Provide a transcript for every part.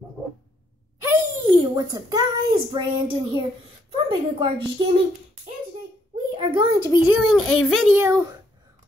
Hey, what's up guys? Brandon here from Big McLargerHuge Gaming, and today we are going to be doing a video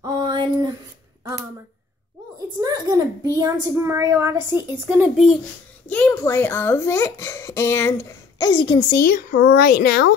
on, um, well, it's not gonna be on Super Mario Odyssey, it's gonna be gameplay of it, and as you can see right now,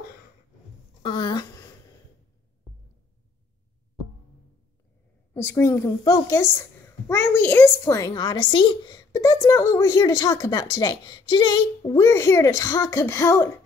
uh, the screen can focus, Riley is playing Odyssey, but that's not what we're here to talk about today. Today, we're here to talk about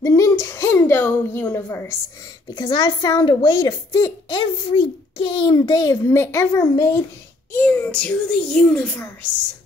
the Nintendo universe because I've found a way to fit every game they have ma- ever made into the universe.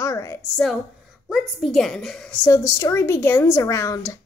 Alright, so let's begin. So the story begins around,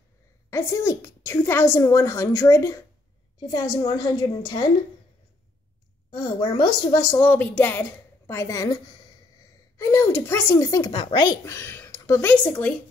I'd say like 2100, 2110, uh, where most of us will all be dead by then. I know, depressing to think about, right? But basically,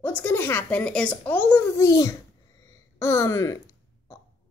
what's going to happen is all of the, um,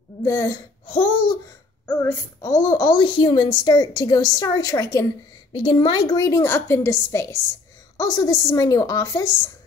the whole Earth, all of, all the humans start to go Star Trek and begin migrating up into space. Also, this is my new office.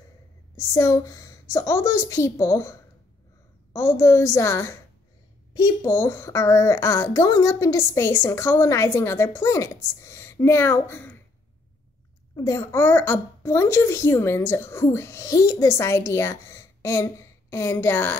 So, so all those people, all those uh, people are uh, going up into space and colonizing other planets. Now, there are a bunch of humans who hate this idea and and uh,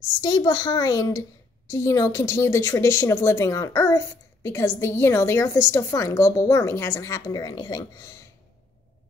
stay behind to you know continue the tradition of living on Earth because the you know the Earth is still fine. Global warming hasn't happened or anything,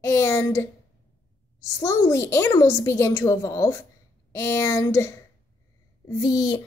and slowly animals begin to evolve, and the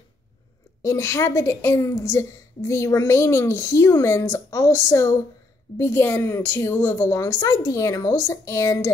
inhabitants, the remaining humans also begin to live alongside the animals and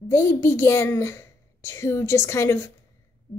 they begin to just kind of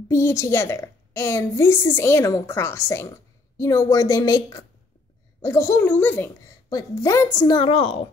be together. And this is Animal Crossing, you know, where they make like a whole new living. But that's not all.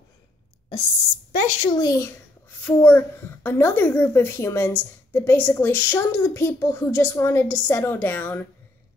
Especially for another group of humans that basically shunned the people who just wanted to settle down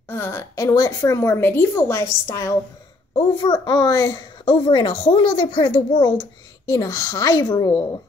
uh, and went for a more medieval lifestyle over on over in a whole nother part of the world in a Hyrule.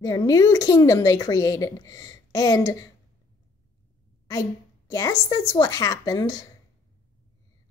Their new kingdom they created. And I guess that's what happened.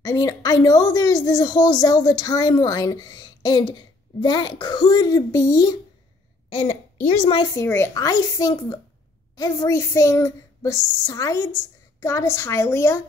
I mean, I know there's this whole Zelda timeline, and that could be. And here's my theory I think everything besides Goddess Hylia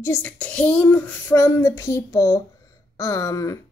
just came from the people um,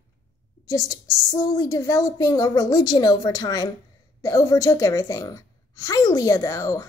just slowly developing a religion over time that overtook everything. Hylia, though,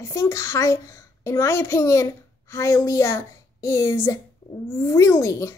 I think, Hy- in my opinion, Hylia is really,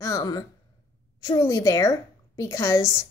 um, truly there because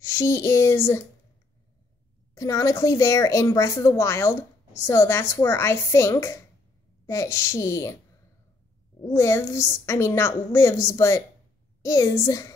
she is canonically there in Breath of the Wild. So that's where I think that she lives. I mean, not lives, but is.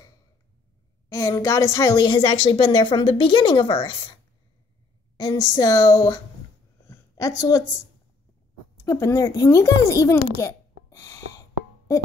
And Goddess Hylia has actually been there from the beginning of Earth. And so that's what's up in there. Can you guys even get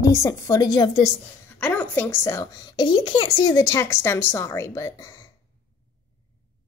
decent footage of this? I don't think so. If you can't see the text, I'm sorry, but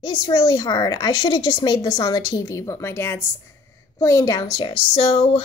it's really hard. I should have just made this on the TV, but my dad's playing downstairs. So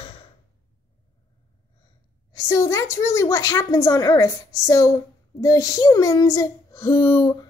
so that's really what happens on Earth. So the humans who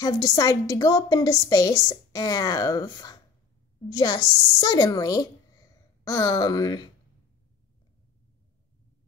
have decided to go up into space have just suddenly um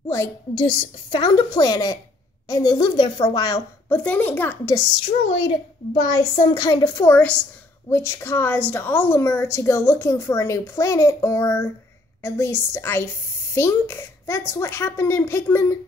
like just found a planet and they lived there for a while, but then it got destroyed by some kind of force which caused Olimar to go looking for a new planet or at least I think that's what happened in Pikmin.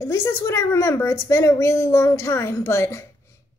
At least that's what I remember. It's been a really long time, but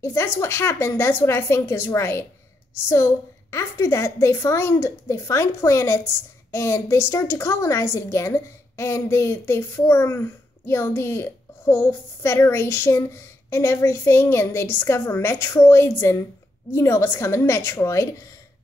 if that's what happened, that's what I think is right. So after that, they find they find planets and they start to colonize it again, and they they form you know the whole federation and everything, and they discover Metroids and you know what's coming, Metroid.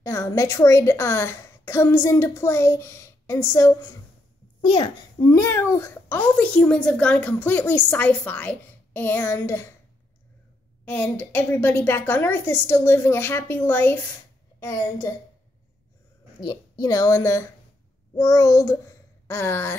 Uh, Metroid uh, comes into play, and so yeah, now all the humans have gone completely sci-fi and and everybody back on Earth is still living a happy life and you, know, in the world uh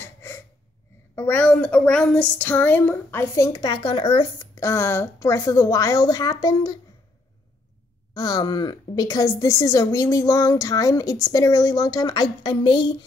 around around this time, I think back on Earth, uh, Breath of the Wild happened. Um, because this is a really long time. It's been a really long time. I I may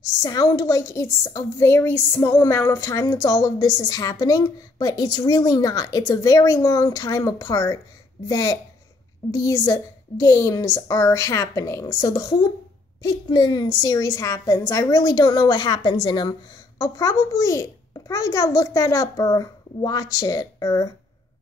sound like it's a very small amount of time that's all of this is happening, but it's really not. It's a very long time apart that these games are happening. So the whole Pikmin series happens. I really don't know what happens in them. I'll probably I probably gotta look that up or watch it or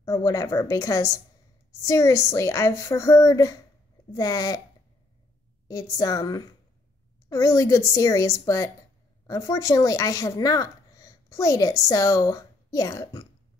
or whatever because seriously, I've heard that it's um a really good series, but unfortunately I have not played it. So, yeah,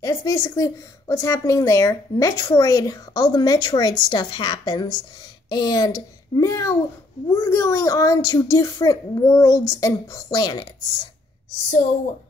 that's basically what's happening there. Metroid, all the Metroid stuff happens, and now we're going on to different worlds and planets. So,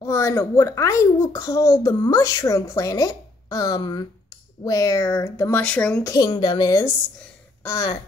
on what I will call the Mushroom Planet, um, where the Mushroom Kingdom is, uh,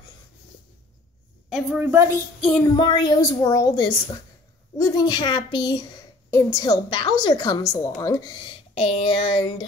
everybody in Mario's world is living happy until Bowser comes along and,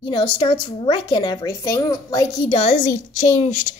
you know, starts wrecking everything like he does. He changed,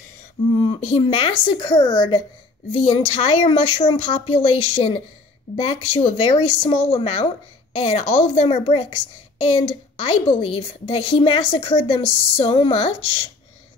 he massacred the entire mushroom population back to a very small amount, and all of them are bricks. And I believe that he massacred them so much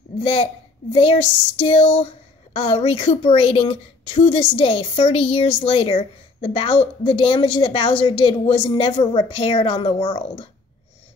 that they're still uh, recuperating to this day, 30 years later. The, bow- the damage that Bowser did was never repaired on the world.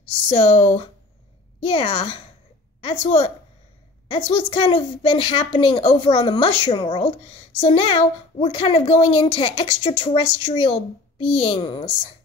So, yeah, that's what that's what's kind of been happening over on the mushroom world. So now we're kind of going into extraterrestrial beings.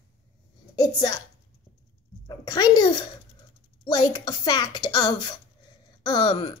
It's a kind of like a fact of um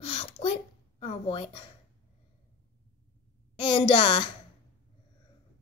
what? Oh boy. And uh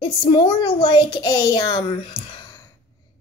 it's more like a um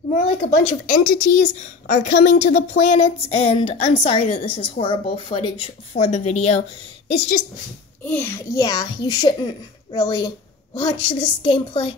more like a bunch of entities are coming to the planets and i'm sorry that this is horrible footage for the video. It's just yeah, yeah you shouldn't really watch this gameplay.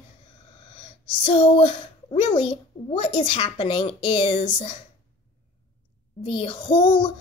So really what is happening is the whole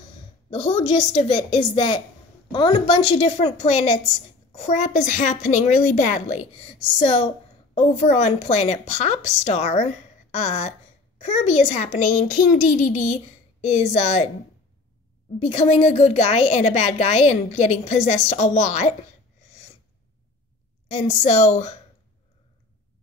the whole gist of it is that on a bunch of different planets crap is happening really badly so over on planet popstar uh, Kirby is happening, and King Dedede is uh, becoming a good guy and a bad guy and getting possessed a lot. And so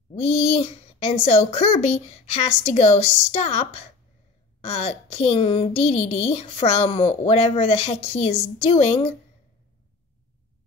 we and so Kirby has to go stop uh, King Dedede from whatever the heck he is doing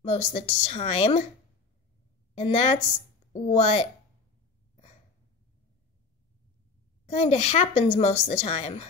most of the time. And that's what kind of happens most of the time.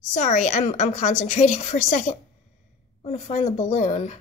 Sorry, I'm I'm concentrating for a second. I want to find the balloon.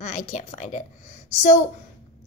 I can't find it. So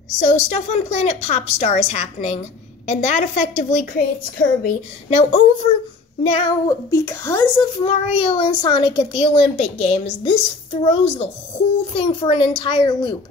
so stuff on planet Popstar is happening, and that effectively creates Kirby. Now over now, because of Mario and Sonic at the Olympic Games, this throws the whole thing for an entire loop.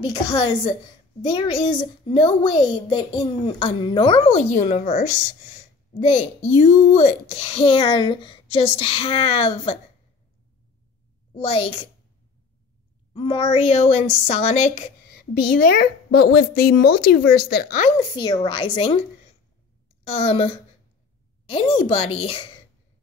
Because there is no way that in a normal universe that you can just have like Mario and Sonic be there, but with the multiverse that I'm theorizing, um anybody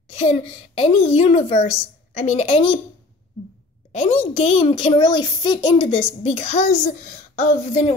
can any universe i mean any any game can really fit into this because of the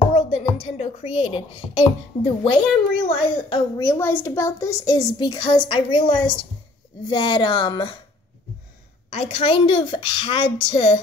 world that nintendo created. And the way i'm realize, uh, realized about this is because i realized that um i kind of had to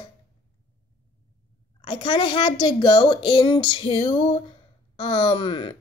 i kind of had to go into um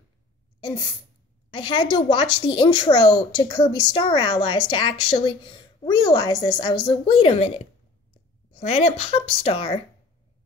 and I had to watch the intro to Kirby Star Allies to actually realize this. I was like, wait a minute. Planet Popstar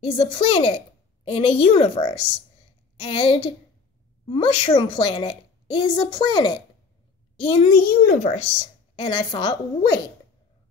is a planet in a universe. And Mushroom Planet is a planet in the universe. And I thought, wait,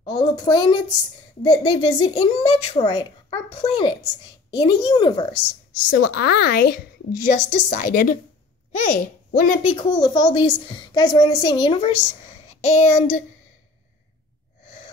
all the planets that they visit in Metroid are planets in a universe. So I just decided, hey, wouldn't it be cool if all these guys were in the same universe? And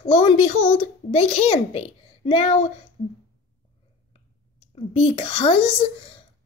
lo and behold, they can be. Now, because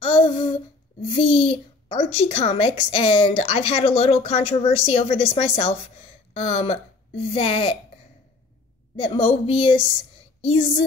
of the Archie comics, and I've had a little controversy over this myself, um, that that Mobius is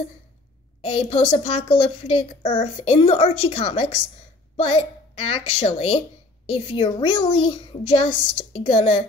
a post-apocalyptic Earth in the Archie comics, but actually, if you're really just gonna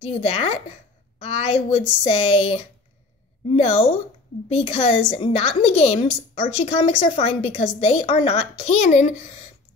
do that, I would say no, because not in the games. Archie comics are fine because they are not canon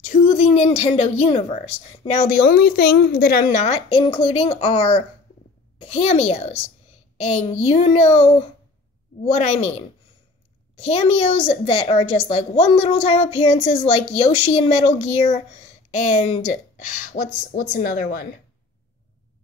to the Nintendo universe. Now, the only thing that I'm not including are cameos. And you know what I mean. Cameos that are just like one little time appearances like Yoshi in Metal Gear and what's what's another one?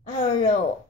I don't know.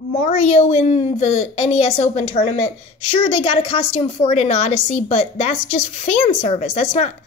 Mario in the NES Open tournament. Sure, they got a costume for it in Odyssey, but that's just fan service. That's not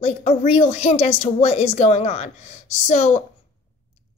like a real hint as to what is going on. So,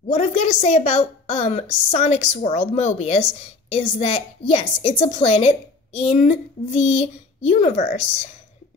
what I've got to say about um, Sonic's world, Mobius, is that yes, it's a planet in the universe.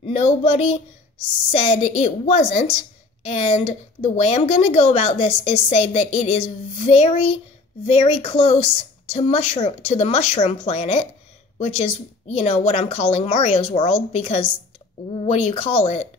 Nobody said it wasn't, and the way I'm going to go about this is say that it is very, very close to mushroom to the mushroom planet, which is, you know, what I'm calling Mario's world because what do you call it?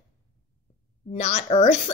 Not Earth?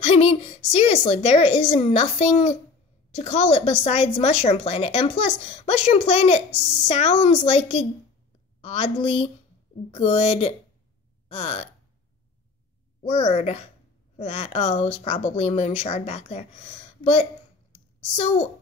I mean, seriously, there is nothing to call it besides Mushroom Planet. And plus, Mushroom Planet sounds like a oddly good uh word for that. Oh, it was probably a moon shard back there. But so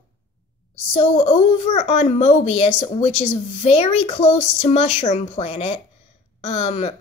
so over on Mobius, which is very close to Mushroom Planet, um,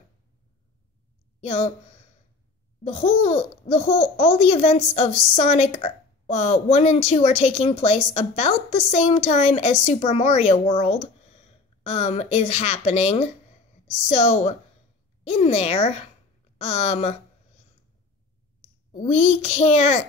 you know, the whole, the whole, all the events of Sonic uh, 1 and 2 are taking place about the same time as Super Mario World um, is happening. So, in there, um, we can't,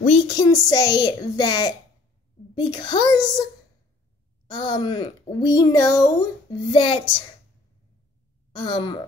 we can say that because um, we know that um,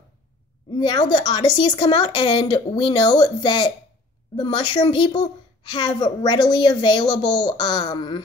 now that Odyssey has come out, and we know that the Mushroom People have readily available um,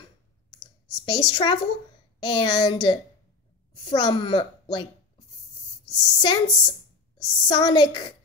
space travel, and from like since Sonic,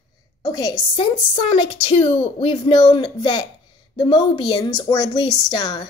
okay, since Sonic Two, we've known that the Mobians, or at least uh,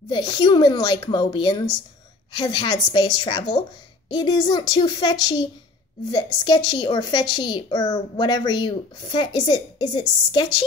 the human like Mobians have had space travel. It isn't too fetchy that sketchy or fetchy or whatever you fe- is it is it sketchy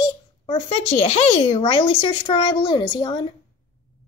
or fetchy? Hey, Riley searched for my balloon. Is he on?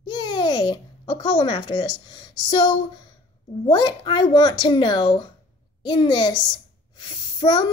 Yay! I'll call him after this. So, what I want to know in this from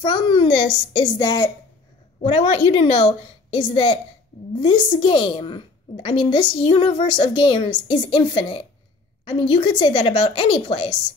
from this is that what I want you to know is that this game I mean, this universe of games is infinite. I mean, you could say that about any place.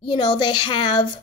You know, they have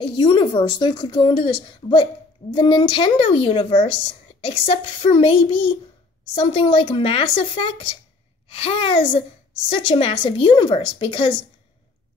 a universe, they could go into this. But the Nintendo universe, except for maybe something like Mass Effect, has such a massive universe because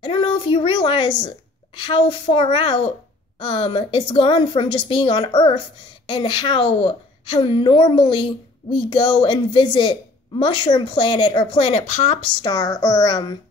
I don't know if you realize how far out um, it's gone from just being on Earth and how how normally we go and visit Mushroom Planet or Planet Popstar or um,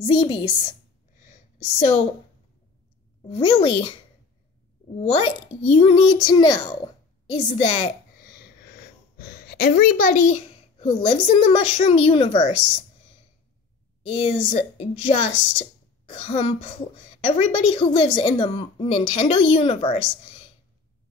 Zebes. So, really, what you need to know is that everybody who lives in the mushroom universe is just complete. Everybody who lives in the Nintendo universe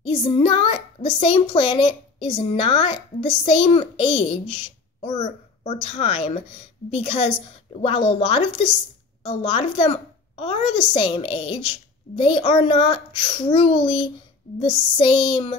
is not the same planet is not the same age or or time because while a lot of this a lot of them are the same age, they are not truly the same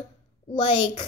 like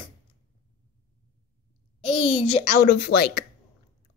age out of like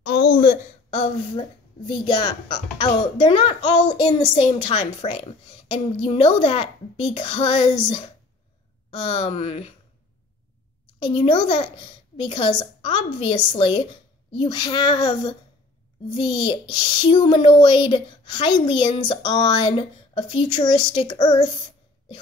all of guy uh, they're not all in the same time frame. And you know that because um and you know that because obviously you have the humanoid Hylians on a futuristic Earth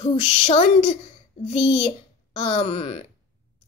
who shunned the um,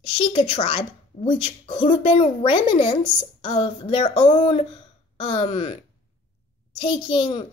Sheikah tribe, which could have been remnants of their own um, taking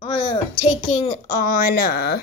on taking on uh,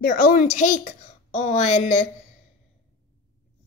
their own take on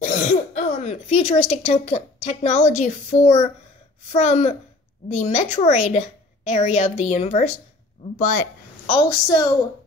um, futuristic te- technology for from the Metroid area of the universe, but also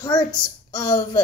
parts of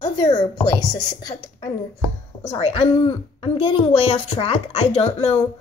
other places. I'm sorry. I'm I'm getting way off track. I don't know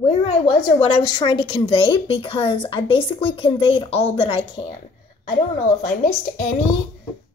where I was or what I was trying to convey because I basically conveyed all that I can. I don't know if I missed any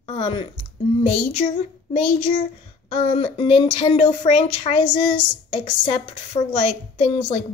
um, major major um, Nintendo franchises except for like things like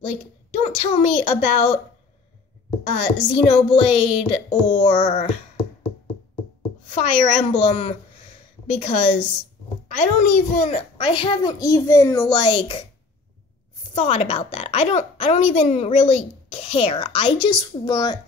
like don't tell me about uh, Xenoblade or Fire Emblem because I don't even I haven't even like thought about that. I don't I don't even really care. I just want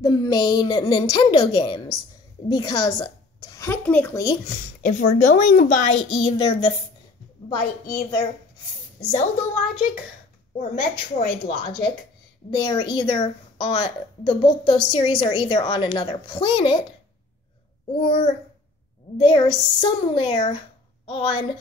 the main Nintendo games because technically if we're going by either the by either Zelda logic or Metroid logic, they're either on the both those series are either on another planet or they're somewhere on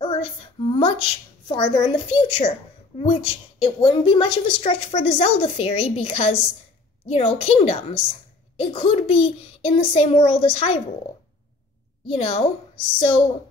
Earth much farther in the future, which it wouldn't be much of a stretch for the Zelda theory because, you know, kingdoms. It could be in the same world as Hyrule. You know? So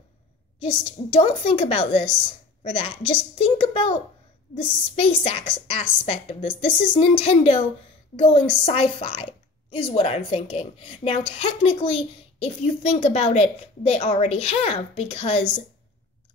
just don't think about this for that. Just think about the space aspect of this. This is Nintendo going sci fi, is what I'm thinking. Now, technically, if you think about it, they already have because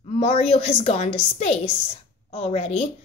Mario has gone to space already.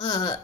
Uh,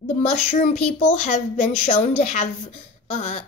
the mushroom people have been shown to have uh,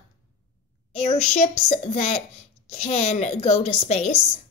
airships that can go to space.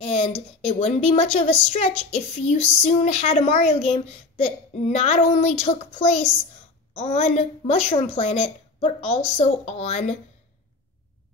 And it wouldn't be much of a stretch if you soon had a Mario game that not only took place on Mushroom Planet, but also on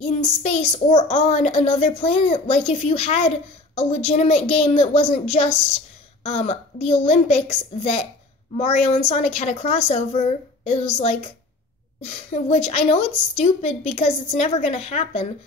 in space or on another planet. Like if you had a legitimate game that wasn't just um, the Olympics that Mario and Sonic had a crossover, it was like, which I know it's stupid because it's never gonna happen,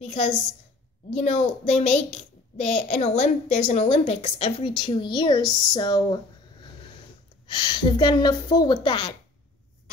because you know they make they an Olymp there's an Olympics every two years, so they've got enough full with that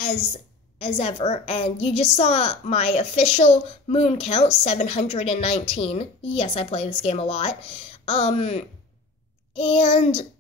as as ever, and you just saw my official moon count 719. Yes, I play this game a lot. Um, and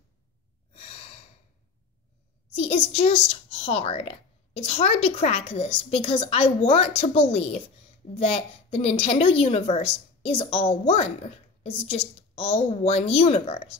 see, it's just hard. It's hard to crack this because I want to believe that the Nintendo universe is all one. It's just all one universe.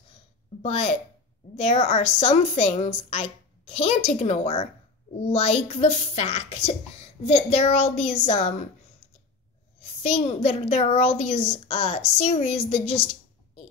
But there are some things I can't ignore like the fact that there are all these um thing that there are all these uh series that just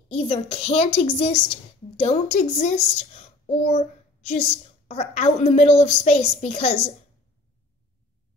either can't exist, don't exist, or just are out in the middle of space because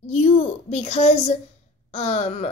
you because um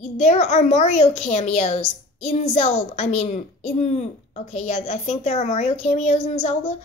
there are Mario cameos in Zelda. I mean, in okay, yeah, I think there are Mario cameos in Zelda.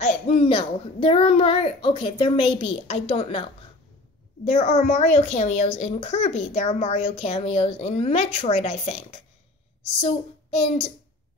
I no, there are Mario. Okay, there may be. I don't know. There are Mario cameos in Kirby. There are Mario cameos in Metroid. I think. So and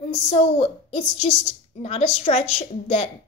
and so it's just not a stretch that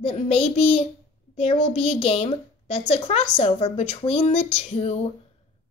that maybe there will be a game that's a crossover between the two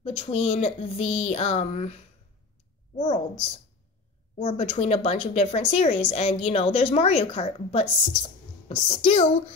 between the um worlds or between a bunch of different series. And you know, there's Mario Kart, but st- still,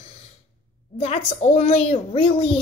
that's only really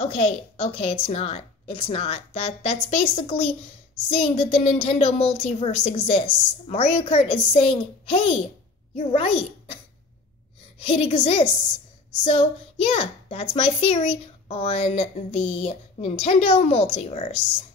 okay. Okay, it's not. It's not that. That's basically saying that the Nintendo multiverse exists. Mario Kart is saying, hey, you're right. it exists. So, yeah, that's my theory on the Nintendo multiverse.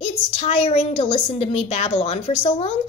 It's tiring to listen to me babble on for so long,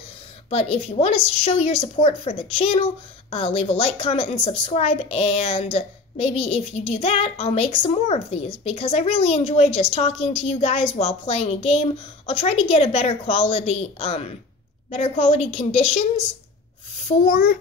but if you want to show your support for the channel, uh, leave a like, comment, and subscribe, and maybe if you do that, I'll make some more of these because I really enjoy just talking to you guys while playing a game. I'll try to get a better quality, um, better quality conditions for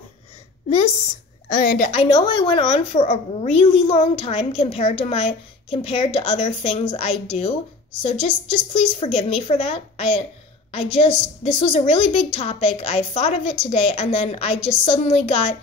this. And I know I went on for a really long time compared to my compared to other things I do. So just just please forgive me for that. I I just this was a really big topic. I thought of it today and then I just suddenly got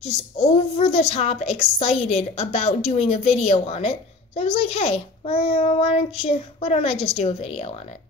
just over the top excited about doing a video on it. So I was like, "Hey, why don't you why don't I just do a video on it?"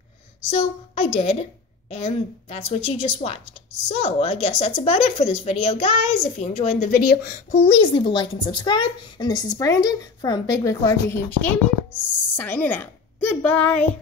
So I did. And that's what you just watched. So, I guess that's about it for this video, guys. If you enjoyed the video, please leave a like and subscribe. And this is Brandon from Big McLargerHuge Gaming, signing out. Goodbye.